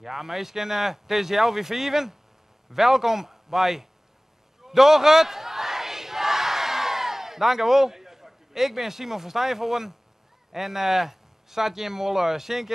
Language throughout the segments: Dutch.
Ja, meisken, eh, het is vieven. Welkom bij het! Dank u. Ik ben Simon van Stijnvoorn en eh zat je hem wel eh, zien.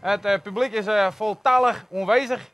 Het publiek is eh, voltallig aanwezig.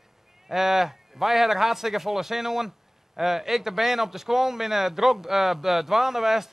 Wij hebben hartstikke volle zin in. Ik de ben op de school ben uh, druk uh, dwaande geweest.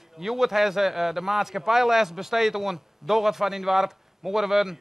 Heeft uh, de maatschappijles besteed aan het van in dorp. Morgen worden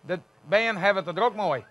de ben hebben het druk mooi.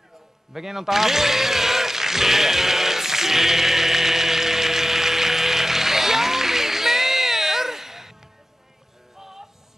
We beginnen aan tafel.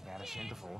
Ja, dat is te vol.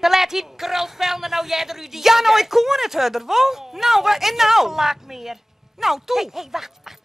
Dan laat die krulspel nou jij er u die. Ja, nou, ik kon het er wel. Nou, wa- en nou? Laak meer. Nou, toe. Hé, hey, wacht, wacht.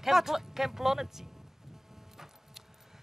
Ik heb Wat? pl- zien.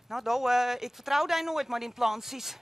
Nou, do, eh, ik vertrouw daar nooit maar in planties.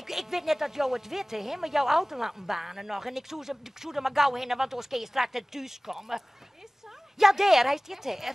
Ik, ik weet net dat jou het witte, hè, maar jouw auto laten banen nog. En ik zoek ze, ik zoek er maar gauw heen, want anders kun je straks naar thuis komen. Ja, daar, hij is dit daar.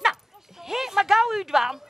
Nou, hé, maar gauw u dwan.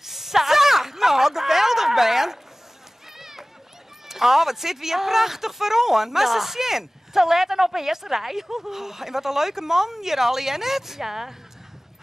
Zo. Ja, nou, geweldig, Ben. Oh, wat zit weer prachtig voor ons. Maar Ja. ze zien. Te letten op de eerste rij. Oh, en wat een leuke man hier al, net? Ja.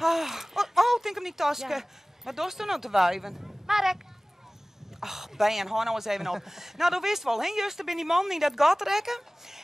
Oh, oh, oh denk hem niet taske. Ja. Wat doe je nou te wuiven? Mark, Ach, Ben, hou nou eens even op. nou, dat wist wel, hè? Juist ben die man die dat gat trekken.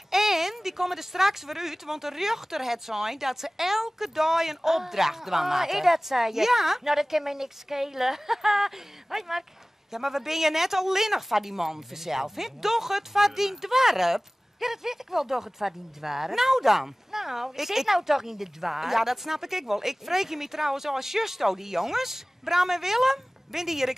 En die komen er straks weer uit, want de rechter het zijn dat ze elke dag een opdracht doen ah, maken. ik dat zei je. Ja. Nou, dat kan mij niks schelen. Hoi, Mark. Ja, maar we ben je net al linnig van die man vanzelf, hè? Doch het van die dwarp. Ja, dat weet ik wel, doch het verdiend waren. Nou dan. Nou, ik zit ik- nou toch in de dwaar. Ja, dat snap ik ik wel. Ik vreek je me trouwens als justo, die jongens. Bram en Willem. Ben die hier ik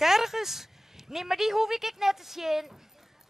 ergens? Nee, maar die hoef ik ik net te zien.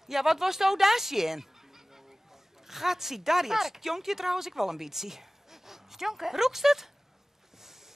Ja, wat was nou daar in? Gatsie, daar is. Je trouwens ik wel een beetje. Sjonke, Roekst het?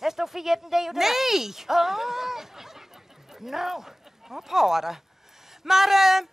is toch vergeten een deodorant? Nee. Oh. Nou. Ophouden. Maar, eh,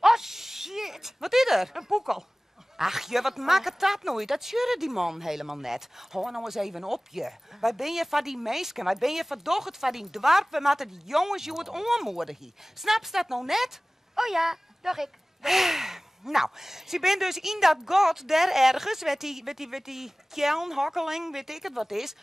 Oh, shit. wat is er? Een poekel. Ach, je, wat maakt het dat nou? Dat jurre die man helemaal net. Hou nou eens even op je. Wij ben je van die meisken, wij ben je verdocht van die dwarp. We moeten die jongens je het onmoedigen. Snap je dat nou net? Oh ja, doch ik. Nou, ze ben dus in dat god daar ergens, met die, met die, met die kjelnhokkeling, weet ik het wat is.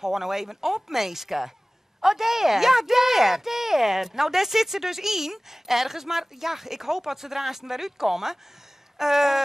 Hou nou even op, meisken. Oh, daar. Ja, daar. Daar. Nou, daar zit ze dus in, ergens, maar ja, ik hoop dat ze er weer uitkomen. Eh,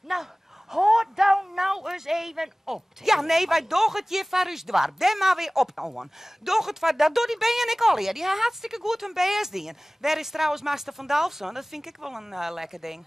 Nou, hoor dan nou eens even op. ja, nee, wij doch het je van uw dwarp. Daar maar weer ophouden. Doch het van, dat doet die Ben en ik al hier. Die hebben hartstikke goed hun BS dingen. Waar is trouwens Master van Dalfsen? Dat vind ik wel een eh, lekker ding.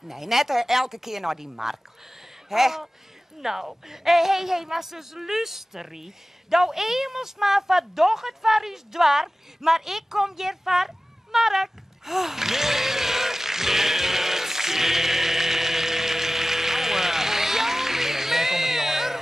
Nee, net eh, elke keer naar die Mark. Hè? Oh, nou, hé, hé, hé, maar zus luisterie. Nou, eenmaals maar verdocht het voor uw dwarp, maar ik kom hier voor Mark.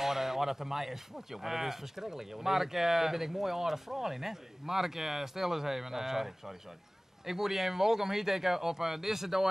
Orde, orde termijn is voort, jongen. Dat is verschrikkelijk, jongen. Mark, eh, daar ben ik mooi oude vrouw in, hè? Mark, eh, stil eens even. Oh, sorry, sorry, sorry. Ik moet je even welkom hier tekenen op eh, deze dag.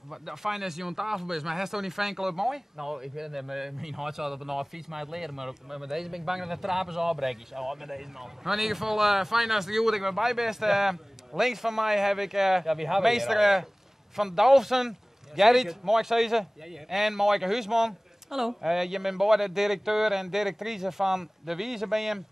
wat- Fijn dat je aan tafel bent, maar heeft toch die fanclub mooi? Nou, ik weet het niet. Mijn hart zou dat we nog een fiets mij leren, maar met deze ben ik bang dat de trappen zo afbreken. Oh, met deze man. Nou, in ieder geval fijn dat je goed bij bent. Eh, links van mij heb ik eh, Ja, meester eh, van Dalfsen, Gerrit, Mark Cezen en Maaike Huisman. Hallo. Eh, je bent beide directeur en directrice van de Wiese ben je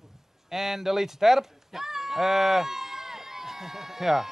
en de Lietse Terp. Ja. ja.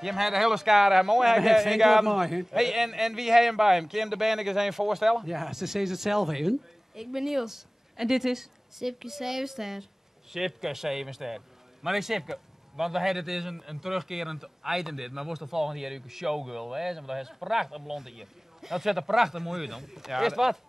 Je hebt de hele skade mooi. Ja, dat in vind ik gaten. ook mooi? Hey, en, en wie heeft hem bij hem? Kun je hem de band eens even voorstellen? Ja, ze zeggen het zelf even. Ik ben Niels. En dit is? Sipke Zevenster. Sipke, zeven ster. Maar ik Sipke, want we hebben het is een, een terugkerend item dit, maar was de volgende keer ook een showgirl, hè? Want dat is prachtig blond hier. Dat zit er prachtig mooi uit, dan. Ja, het wat?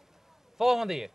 Volgende keer.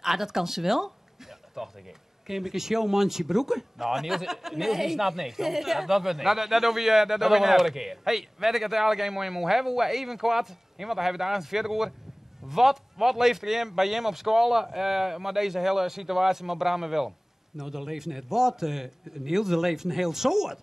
Ah, dat kan ze wel. Ja, dat dacht ik. Ken ik een showmandje broeken? Nou, Niels, Niels die snapt niks? Dat, dat wordt niks. Nou, dat, dat doen we, eh, dat Dat we we net. nog een keer. Hey, weet ik het eigenlijk een mooi moet hebben, hoe we even kwart, hè, want daar hebben we het aan verder over. Wat, wat leeft er in, bij hem op school, eh maar deze hele situatie met Bram en Willem? Nou, er leeft net wat. eh Niels, er leeft een heel soort.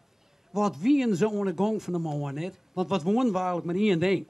Wat ze aan de gang van de man net? Want wat wonen we eigenlijk maar één ding.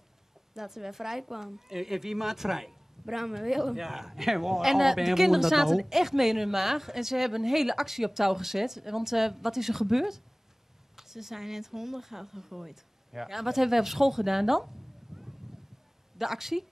Dat ze weer vrij kwam. En, en wie maakt vrij? Bram en Willem. Ja, en, we- En eh, de kinderen dat zaten ook. echt mee in hun maag. En ze hebben een hele actie op touw gezet. Want eh, wat is er gebeurd? Ze zijn net honden gaan gegooid. Ja, wat hebben wij op school gedaan dan? De actie?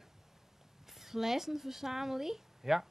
Flessen verzamelen. Ja,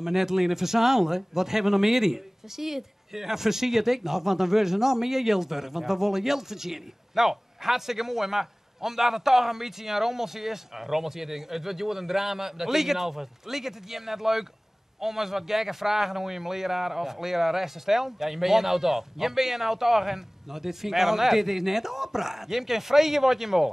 maar net alleen het verzamelen. Wat hebben we nog meer hier? Versierd. Ja, versier het ik nog, want dan worden ze nog meer geld terug. Want Ja. we willen geld verdienen. Nou, hartstikke mooi, maar omdat het toch een beetje een rommeltje is, Een rommeltje, ding. het wordt een drama. Dat Liek het- nou vast. liep het het je net leuk om eens wat gekke vragen hoe je hem leraar of Ja. lerares te stellen. Ja, je bent je nou toch. Je ben je nou toch en Nou, dit vind ik al, net? dit is net oppraat. je kan vragen wat je wil.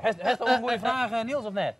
Heeft toch een goede vraag, eh, Niels, of net?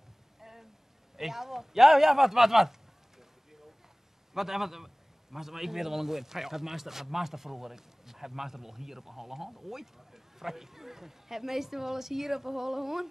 Ik- Ja, ja, wat, wat, wat? Wat, eh, wat, eh, master, maar ik weet er wel een goeie. Het master, het master vroeger, ik- het master wel hier op een holle hand, ooit. Vrij. Het meeste wel eens hier op een holle hoorn.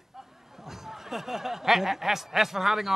Hest van Harding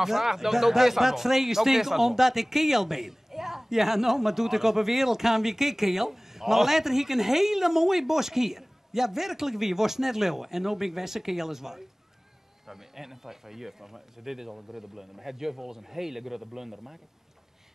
Dat, dat vreeg je wel. omdat ik keel ben. Ja. Ja, nou, maar doet ik op een wereld gaan wie ik keel. Maar later heb ik een hele mooie bos hier. Ja, werkelijk wie, was net leeuwen. En nu ben ik wessen keel is wat. En van, van juf, dit is al een grote blunder. Maar het juf wel eens een hele grote blunder maken.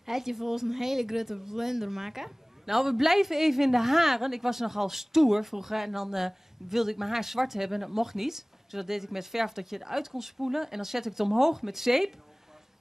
Het je volgens een hele grote blunder maken. Nou, we blijven even in de haren. Ik was nogal stoer vroeger en dan eh, wilde ik mijn haar zwart hebben en dat mocht niet. Dus dat deed ik met verf dat je het uit kon spoelen. En dan zette ik het omhoog met zeep.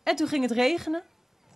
En toen ging het regenen.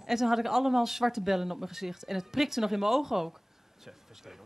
En toen had ik allemaal zwarte bellen op mijn gezicht. En het prikte nog in mijn ogen ook.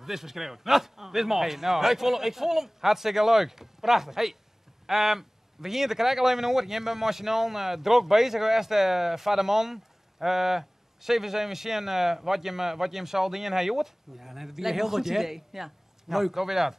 Dit is verschrikkelijk. Wat? Dit is mooi. Hey, nou. Ik, voel hem, ik voel hem. Hartstikke leuk. Prachtig. Hey, ehm, we gingen te kijken alleen maar hoor. Je bent machinaal uh, druk bezig geweest, eh van de man. Eh, Zeven even zien eh, wat, je hem, eh, wat je hem zal dienen hij hoort. Ja, nee, dat wie me heel wat goed je. Ja. Leuk. Zo weer dat.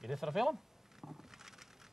Is dit voor de film?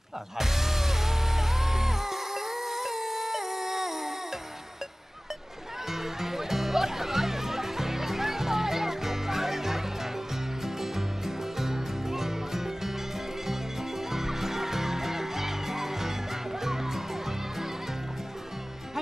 Nou, dat is hard.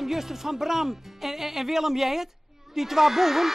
Justus van Bram en, en, Willem, jij het? Die twee boeven.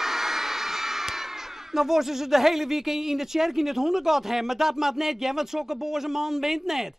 Dan worden ze de hele week in, de kerk in het hondengod hebben. Maar dat mag net, ja, want zulke boze man bent net.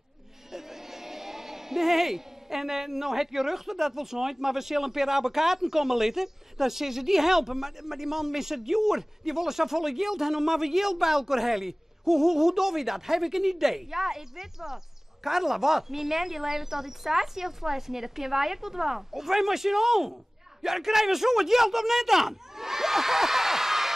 Nee. En eh, nou het geruchten, dat wil nooit, maar we zullen paar advocaten komen litten. Dan zullen ze die helpen. Maar, maar die man mist het duur. Die willen zo volle geld hebben, maar we geld bij elkaar hebben. Hoe, hoe, hoe doen we dat? Heb ik een idee? Ja, ik weet wat. Carla, wat? Mijn man die levert altijd staatsschildflessen neer. Dat kunnen wij ook wel. Of wij machinaal? Ja, dan krijgen we zo het geld op net aan.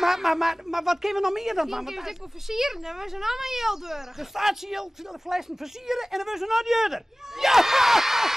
maar, maar, maar, maar wat kunnen we nog meer dan? Die kun je ook versieren, dan zijn ze allemaal heel duur. De staatsgeld, de flessen versieren en dan ze naar de jurder. Ja!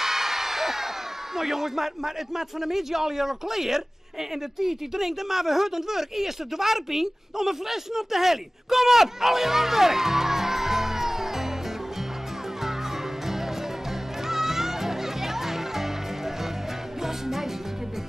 nou jongens, maar, maar het maakt van de mensen al hier kleer. En, en de tijd die drinkt, dan maar we het werk. Eerst de dwarping om een flessen op te hellen. Kom op, al het werk.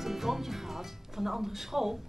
Telefoontje gehad van de andere school.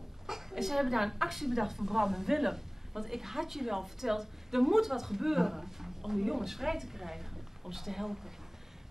En ze hebben daar een actie bedacht van Bram en Willem. Want ik had je wel verteld, er moet wat gebeuren om de jongens vrij te krijgen. Om ze te helpen.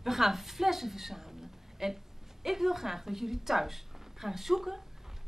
We gaan flessen verzamelen. En ik wil graag dat jullie thuis gaan zoeken,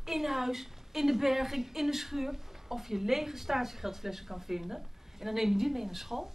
in huis, in de berging, in de schuur, of je lege statiegeldflessen kan vinden. En dan neem je die mee naar school.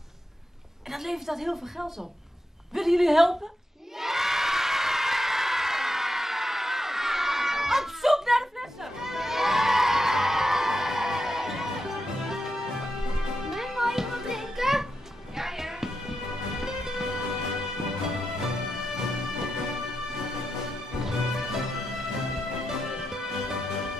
En dan levert dat heel veel geld op. Willen jullie helpen? Op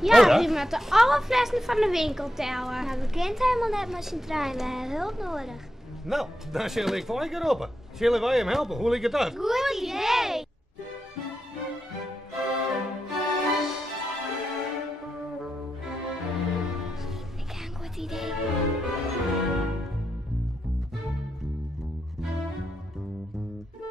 Ja, Oh ja? die moeten alle flessen van de winkel tellen. Nou, we kent helemaal net met zijn trein. We hebben hulp nodig. Nou, dan zal ik voor je roepen. Zullen wij hem helpen? Hoe ligt het uit? Goed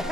Goed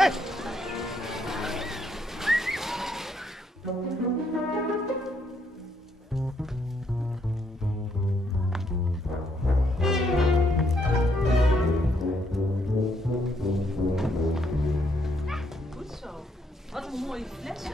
zo. Wat een mooie flessen.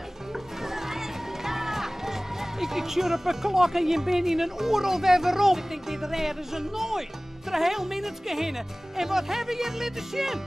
Ik, ik een klok en je bent in een oerel op. Ik denk, dit redden ze nooit. Er heel minuutje hinnen. En wat hebben je in?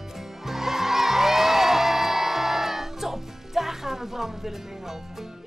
Gaan we Bram en Willem mee helpen.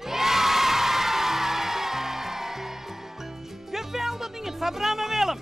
Geweldig ding van Bram en Willem.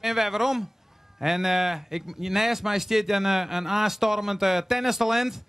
En weer waarom. En eh, ik, naast mij staat een, eh, een aanstormend eh, tennistalent.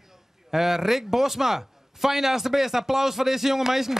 Eh, Rick Bosma. Fijn dat is de beste. Applaus voor deze jonge mensen.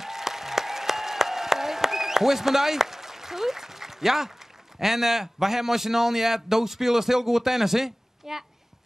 Hoe is het met jou? Goed? Ja? En eh wij hebben ons al niet uit. Doe spelers heel goed tennis, hè?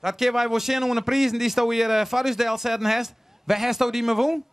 Dat keer wij wel zien onder de prijzen die sto hier uh, Varusdeel zetten heeft. Waar heeft die me woon?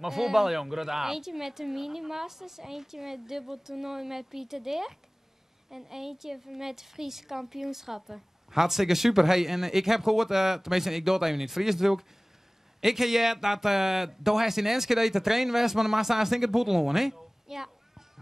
Maar voetbal, jong, groot aan. Eentje met de mini-masters, eentje met dubbel toernooi met Pieter Dirk. En eentje met Friese kampioenschappen. Hartstikke super. Hey, en eh, ik heb gehoord, eh, tenminste, ik doe het even niet Fries natuurlijk. Ik heb je dat, uh, doe hij in Enschede te trainen was, maar dan mag staan stinkt het boetel hè? Ja.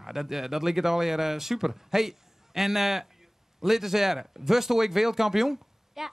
Ja, dat, eh, dat lijkt het alweer eh, super. Hey, en eh laten ze zeggen, wist hoe ik wereldkampioen? Ja.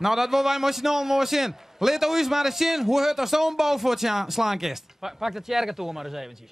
Nou, dat wil wij nou mooi zien. Laat ons maar eens zien hoe het er zo'n bal voor slaan kist. Pa- Pak de tjerken toe maar eens eventjes.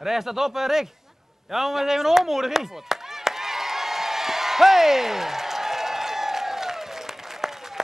Rest dat op, eh, Rick. Ja, maar eens even een. Hey!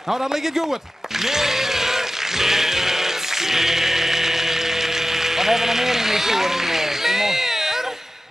Nou, dat lijkt het goed. Wat hebben we nog meer in dit toer? eh, Simon?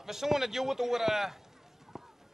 We zongen het goed door, uh,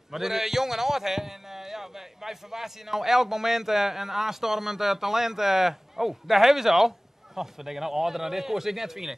Maar dit- eh, jong en oud. Hè. En, eh, ja, wij, wij verwachten nou elk moment eh, een aanstormend talent. eh. Oh, daar hebben ze al. Oh, verdikke nou, ouder dan dit koers ik net vinden.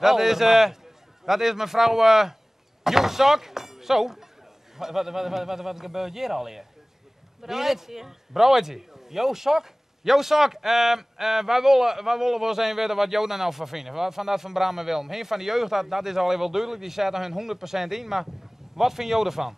Dat, Oh, is, dat eh, dat is mevrouw uh. Zo, Wat, wat, wat, wat, wat, gebeurt hier al hier? Broodje. brouwtje. Jo, sok? Jo Sok, ehm, eh, wij, willen, wij willen wel eens even weten wat Jo daar nou van vindt. Wat- Van dat van Bram en Willem. Heen van de jeugd, dat, dat is al heel wel duidelijk. Die zetten hun 100% in. Maar wat vind Jo ervan?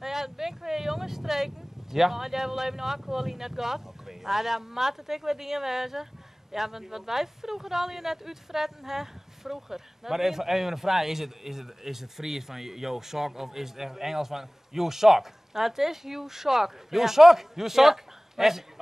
Nou ja, het ben ik weer jongensstreken. Ja. Maar daar wil even een alcohol in net gehad. Maar daar maakt het ik weer dingen wezen. Ja, want wat wij vroeger al hier net uitfretten, hè, vroeger. Dat Maar even, even een vraag, is het, is het, is het Fries van Jo sok of is het echt Engels van You sok? Nou, het is you sock. You ja. sok? Jo Sok?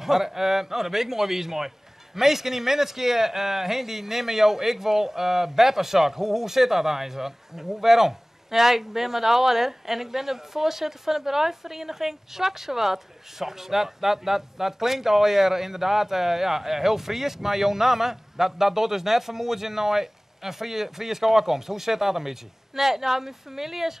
Maar, eh, Nou, dan ben ik mooi wie is mooi. meesten die minutje eh heen die nemen jou ik wil uh, Beppensok. Hoe, hoe zit dat eigenlijk? Hoe, waarom? Ja, ik ben wat ouder en ik ben de voorzitter van de bedrijfsvereniging Saksewat. Soks. Dat, dat, dat, dat klinkt alweer inderdaad eh, ja, eh, heel Fries, maar jouw naam, dat, dat doet dus net vermoedens nou een Frie- Friese aankomst. Hoe zit dat een beetje? Nee, nou, mijn familie is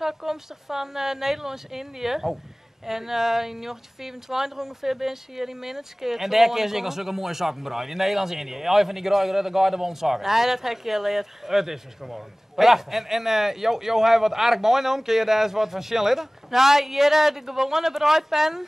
afkomstig van eh Nederlands-Indië. Oh. En eh, in 1924 ongeveer ben ze hier in Minneskeer En daar kun je ook zulke mooie zakken. In Nederlands Indië. Ja, van die grote grote gardenwond zakken. Nee, dat heb ik je geleerd. Het is dus gewoon. Hey, Prachtig. en en eh Jo, Jo heeft wat aardig mooi noem. Kun je daar eens wat van zien litten? Nou, hier eh, de gewone bruidpen.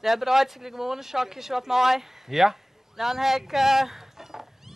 Daar bruidt ze de gewone zakjes wat mooi. Ja. Dan heb ik eh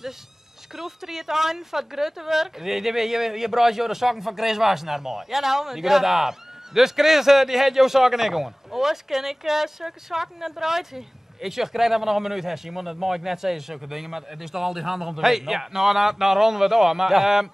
de schroeftriet aan van het gruttewerk. Je, je, je, je je de zakken van Chris Wassenaar mooi. Ja, nou, Die grote ja, aap. Dus Chris, eh, die heeft jouw zaken niet gewoon. oors ken ik eh, zulke zaken net bruiden. Ik zeg, krijg dat we nog een minuut, hè, Simon. Dat mag ik net zeggen, zulke dingen. Maar het is toch altijd handig om te Hey, weten. ja, nou, dan, dan ronden we door. Maar, Ja. ehm,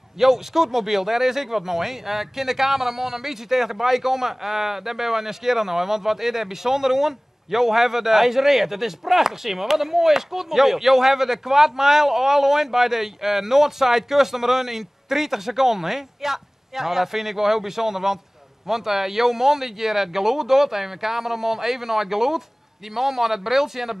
Jo, scootmobiel, daar is ik wat mooi. hè. Eh kan de cameraman een beetje dichterbij komen? Eh daar ben we nieuwsgierig naar. Want wat is er bijzonder aan? Jo, hebben de... Hij is reed. Het is prachtig, Simon. Wat een mooie scootmobiel. Jo, jo hebben de kwart mile al bij de eh Noordside Custom Run in 30 seconden. Hè? Ja, ja, nou, ja. dat vind ik wel heel bijzonder. Want, want eh Jo man die hier het geluid doet, en mijn cameraman even naar het geluid. Die man met het briltje en het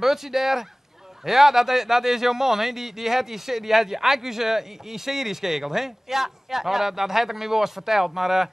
butje daar. Ja, dat is, dat is jouw man. Hè? Die, die had die, die, had die accu's eh, in, in series gekekeld. Hè? Ja, ja, Nou, ja. dat, dat had ik me wel eens verteld. Maar eh,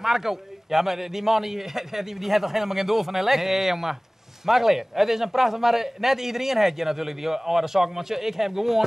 Marco. Ja, maar die man die, die, die heeft toch helemaal geen doel van elektrisch? Nee, jongen. Maar geleerd. Het is een prachtig, maar net iedereen heeft je natuurlijk die oude zakken. Want ik heb gewoon,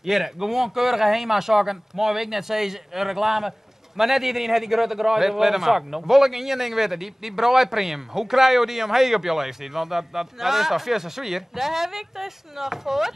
hier, gewoon keurige HEMA zakken. Mooi week net zei reclame. Maar net iedereen heeft die grote grote Let, let maar. zakken. no? Wil ik één ding weten, die, die brouwpremium, hoe krijg je die omheen op je leeftijd? Want dat, dat, dat Nou, is toch veel te zwier? Daar heb ik dus nog voor.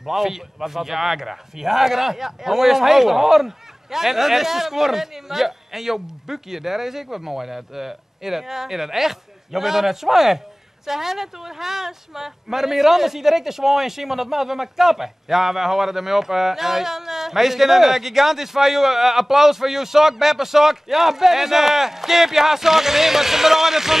Blauw, Vi- wat, wat, Viagra. Viagra? Ja. Hoe je heen horen? Ja, En- dat en- is Ja, en jouw buikje, daar is ik wat mooi. Dat, eh, is, dat, Ja. is dat echt? Je bent toch net zwanger? Ze hebben het door haas, maar... Maar Miranda ziet direct de zwaai en Simon, dat moeten we maar kappen. Ja, we houden ermee op. eh Nou, eh, dan... Meisken, een eh, gigantisch van jou, eh, applaus voor jouw sok, Beppe sok. Ja, En eh keep je haar sokken in, want ze bereiden het van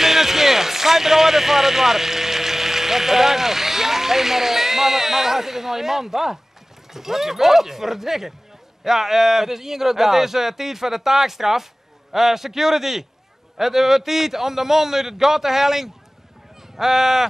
minstens keer. Zij bereiden voor het warm. Hé, maar, eh, maar, we gaan zitten naar iemand, hè? Wat gebeurt je? Verdikke. Ja, eh, Het is één groot het is tijd voor de taakstraf. Eh, security. Het is tijd om de man uit het gat te helling. Eh,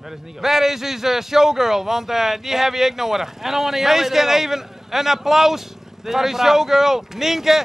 Dat waar is onze showgirl? Want eh, die heb ik nodig. En dan Meestal even een applaus voor uw showgirl, Nienke.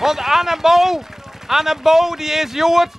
Want Anne Bo, Anne Bo die is Joert.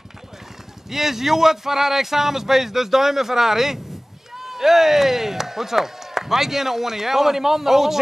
Die is Joert voor haar examens bezig, dus duimen voor haar, hè? Hey! Goed zo. Wij kennen Orne Jelle. Kom maar die man dan, OJ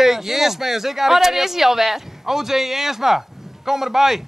ik Oh, daar arresteerd. is hij alweer. OJ Jersma, kom erbij.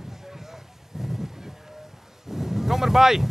Kom erbij.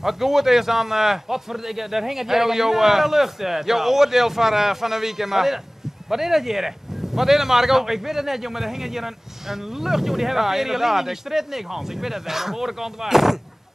Wat goed is dan eh Wat verdikke, daar hing het hier naar eh, lucht. eh, jouw oordeel van, van een weekend. Wat is Maar dat? Wat is dat hier? wat is er, Marco? Nou, ik weet het net, jongen, maar er hing het hier een, een lucht, jongen. Die hebben Ja, inderdaad, linie, die strijd niks, Hans. Ik weet het wel, aan de andere kant waar.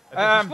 Het is Ehm,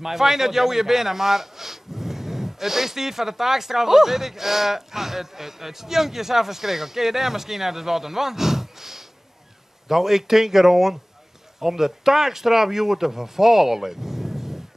mij wel fijn dat jou hier binnen, maar het is tijd van de taakstraf, dat weet ik. Het, het, het je zelf verschrikkelijk. Kun je daar misschien net eens wat aan doen? Nou, ik denk erom om de taakstrafjuur te vervallen.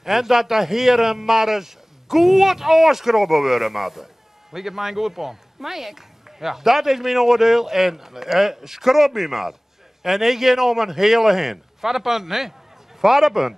En dat de heren maar eens goed aanschrobben worden moeten. Lijkt het mijn goed, Pom? Maar ik. Dat is mijn oordeel en eh, schrub me maar. En ik ga om een hele heen. Vaderpunt, hè? Vaderpunt.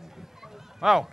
Nou,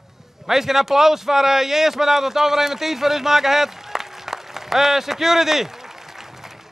meestal een applaus voor uh, Jersma dat het over even tijd voor ons maken heeft. Eh, security,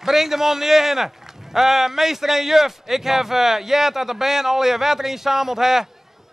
breng de man hierheen. Eh meester en juf, ik heb uh, jet dat de band al je water inzameld heeft.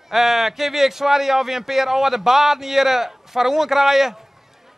Eh kun je ik zwaar of je een paar oude baden hier uh, voor krijgen.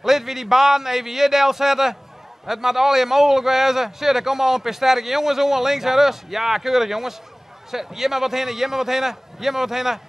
Laten we die baden even hier deel zetten. Het moet al je mogelijk wezen. Zie, er komen al een paar sterke jongens om, links en rechts. Ja, keurig jongens. Zet, Hier maar wat heen, hier maar wat heen, hier maar wat heen.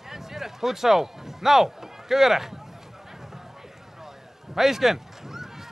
Goed zo. Nou, keurig. Meesken,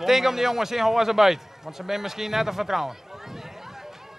denk om die jongens in houden ze bijt. Want ze zijn misschien net te vertrouwen.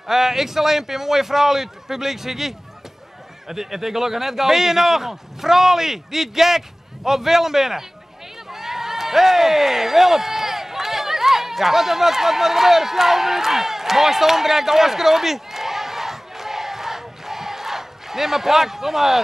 Eh, ik zal een mooie vrouwen uit het publiek zien. Het is- Het is gelukkig net gauw. Ben je nog vrouwen die gek op Willem binnen? Hey, Willem! Ja. Wat, wat, wat, wat gebeurt er? Flauw minuten. Mooi staan, direct de Oscar Robbie. Neem maar plak. Kom maar.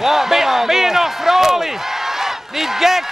Ja, Ben, ben je nog vrouwen die gek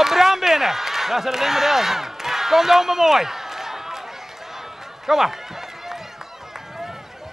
op Bram binnen? Ja, ze dat ding maar helpen. Kom dan maar mooi. Kom maar.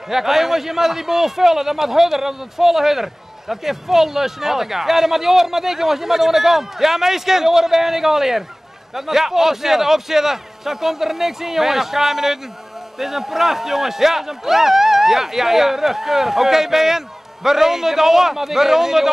Ja, kom Ja, maar. jongens, je moet die boel vullen. Dat moet hudder, dat is het volle hudder. Dat geeft vol snel. Ja, dat moet die oren maar dik, jongens. Je moet aan de kant. Ja, meisken. Die oren ben ik al hier. Dat moet Ja, vol opzitten, opzitten. Zo komt er niks in, jongens. nog minuten? Het is een pracht, jongens. Ja. Het is een pracht. Ja, ja, ja. Keurig, keurig, Oké, Ben. We ronden het ik We ronden het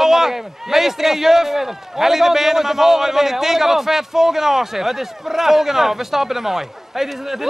Meester en juf. Helly de benen maar volgende want ik benen, denk dat het vet volgen af zit. Het is prachtig. Volgen af, we stappen er mooi. Hey, het is, het is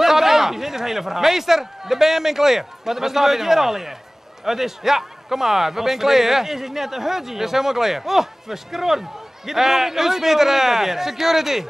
net hele verhaal. Meester, de band ben klaar. Wat, we wat stappen gebeurt er hier al hier? Het is... Ja, kom maar, we zijn klaar hè. is ik net een hutje, Het is helemaal klaar. Oh, de Eh Uitsmieter, eh, security.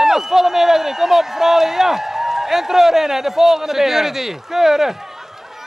Er mag volle meewerking. Kom op, vrouwen. Ja. En terugrennen. De volgende binnen. Security. Keurig.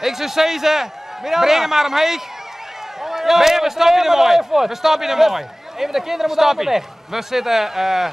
Ik zou zeggen. Breng hem maar omheen. Ja, je, we stappen er maar mooi. We stappen er Hup. mooi. Even de kinderen moeten allemaal weg. We zitten eh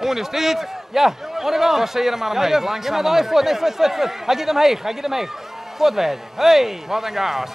onder stiet. Ja, onderkant. Passeren maar Ja, omheen, juf, je langzaam. moet even voort. Nee, voort, voort, voort. Hij gaat omheen. Hij gaat omheen. Voortwijzen. Hey. Wat een chaos.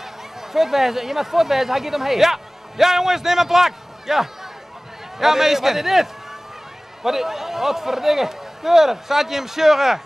Voortwijzen. Je moet voortwijzen. Hij gaat omheen. Ja, ja jongens, neem een plak. Ja. Ja, Wat is- meisje. Wat is dit? Wat verdingen. Keurig. Zat je hem sjuggen?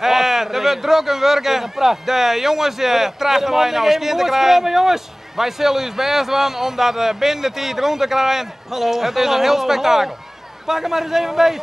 Dit is werken. De jongens eh, trachten wij nou kind te krijgen. jongens. Wij zullen ons best doen om dat eh, binnen de tijd rond te krijgen. Hallo. Het is een heel spektakel. Pak hem maar eens even beet.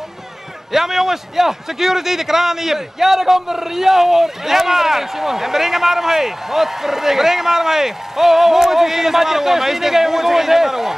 Ja, maar jongens, Ja. security, de kraan hier. Ja, daar komt er. Ja hoor. Ja, maar. En breng hem maar omheen. Wat verdingen. Breng hem maar omheen. Oh, oh, oh, Moet oh, je hier maar Moet je hier maar doen.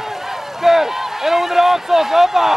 Keur. En onder de oksels, hoppa.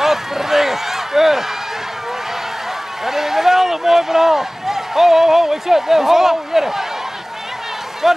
Wat verdingen. Keur. Dat is een geweldig mooi verhaal. Ho, ho, ho, ik zit. Ho, ho, hier. Wat,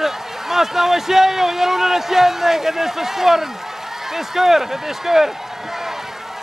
maas nou eens jij, joh. Je het jij denken. Het is verschoren. Het is keurig, het is keurig.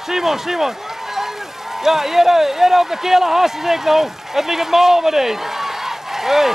Simon, Simon. Ja, hier, eh, hier op de kele haast ik nou. Het ligt het maal met deze. Hey.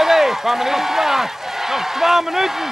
Oké. Paar minuten. Nog twee, minuten.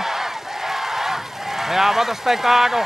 Ja, wat een spektakel.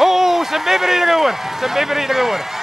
Oeh, ze bibberen hier. Ze bibberen hier.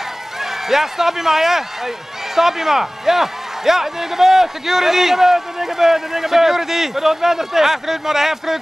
Ja, stap je maar, hè. Hey. Stap je maar. Ja, Ja. Het is gebeurd. Security. Het is gebeurd, het is gebeurd, het is gebeurd. Security. We doen het met dicht. Achteruit maar de heftruck.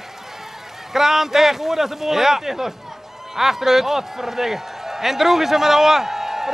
Kraan Ja, dicht. goed dat de boel Ja. dicht was. Achteruit. Godverdikke. En droeg is er maar door.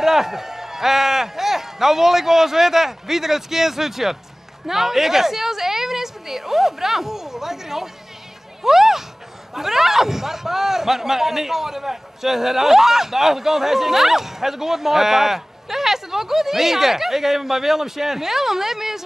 Prachtig. Eh, nou wil ik wel eens weten wie er het zit. Nou, Nou, ik heb- zie ons even inspecteren. Oeh, Bram. Oeh, lekker joh. Maar, maar, nee. Zeg, de, achter- de achterkant heeft Nou. een hij is goed mooi Eh, pad. Daar heeft het wel goed. Lieke. Janneke. Ik even bij Willem Sjen. Willem, neem me eens.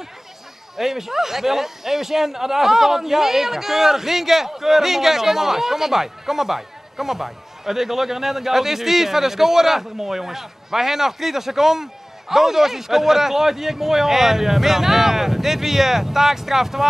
Even, Willem, even Sjen aan de Oh, achterkant. wat ja, ik. Keurig. Lienke, Keurig Lienke, mooi kom maar bij. Kom maar bij. Kom maar bij. Kom maar bij. Het is gelukkig net een Het gouden is tijd Sjen. voor de Het is scoren. Prachtig mooi jongens. Wij hebben nog 30 seconden. Doe door die Het, het scoren. klooit hier mooi aan. En eh, min, Bram. eh, dit wie eh, taakstraf 2.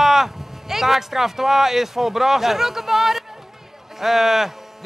Ik Taakstraf 2 is volbracht. de roekenborden.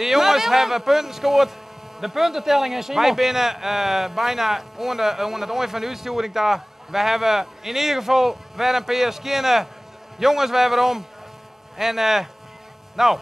De jongens Willem? hebben punten gescoord. De puntentelling is Wij Simon. binnen eh, bijna onder, onder het oor van de uitsturing daar. We hebben in ieder geval weer een paar skinnen. Jongens weer om. En eh, nou,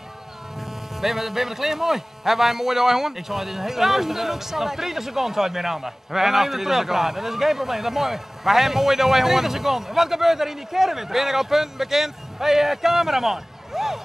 Ben je, ben je de klein mooi? hebben wij een mooie dag hoor. Ik zou het is een hele Bram, rustige... de look zal Nog lekker. 30 seconden zou het weer aan. We hebben nog 30 seconden. Dat is geen probleem, dat is mooi. We hebben een mooie dag 30 hoor. seconden. Wat gebeurt er in die caravan? Binnen al punten bekend. Hey, eh, cameraman.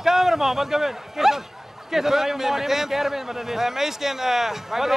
Cameraman, wat gebeurt er? Dat, dat weer mooi in die bekend. dat? Uh, meestal, uh,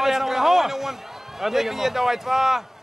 wij gewoon hand? doen. Wat Dit er hier door 2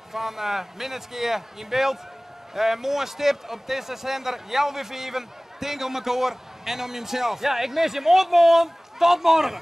van uh, Minutkeer in beeld. Uh, mooi stipt op deze zender. Jou weer vijven. Denk om elkaar en om hemzelf. Ja, ik mis hem ontmoen. Tot morgen.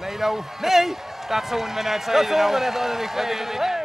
Nee, nou. Nee, Dat zouden we net dat zeggen. zullen we nou. net. Dat is-